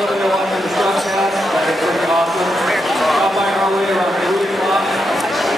little bit watching the sun pass. It's pretty awesome. Stop by our way around 3 o'clock.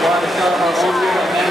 We'll to start our own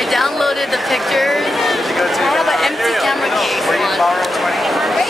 I downloaded the pictures. I have an empty camera case. One.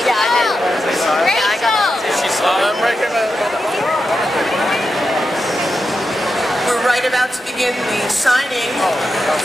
Yeah, I did. Yeah, I got uh, We're right about to begin the signing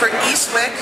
for Eastwick.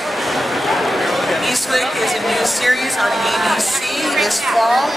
Eastwick is a new series on ABC this fall,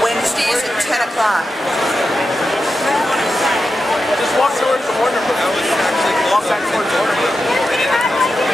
Wednesdays at 10 o'clock. Just walk towards the Warner Bros. Walk back towards the Warner Bros.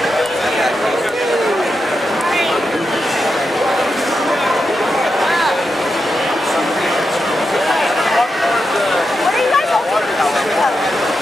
What are you guys holding?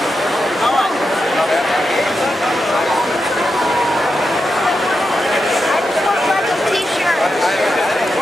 I just want like a t-shirt.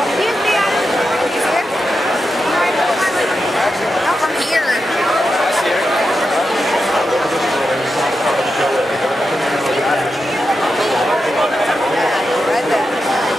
Excuse me, I just want a t-shirt. I just want like- No, from here.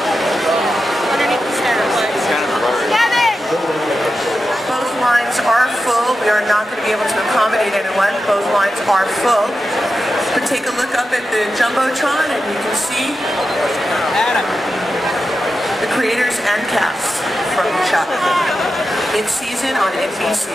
underneath the stairs. Kevin! Both lines are full. We are not going to be able to anyone. Both lines are full. But take a look up at the Jumbotron and you can see uh, the creators and cast from Chuck. In season on NBC.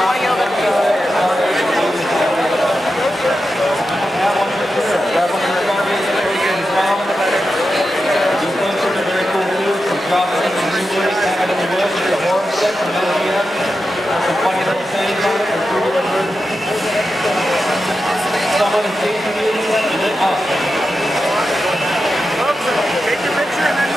Yell. I